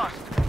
lost.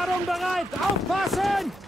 Sprengladung bereit! Aufpassen!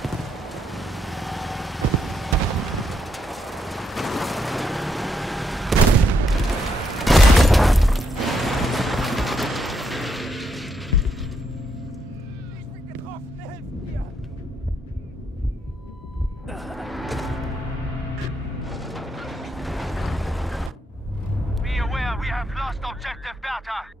data.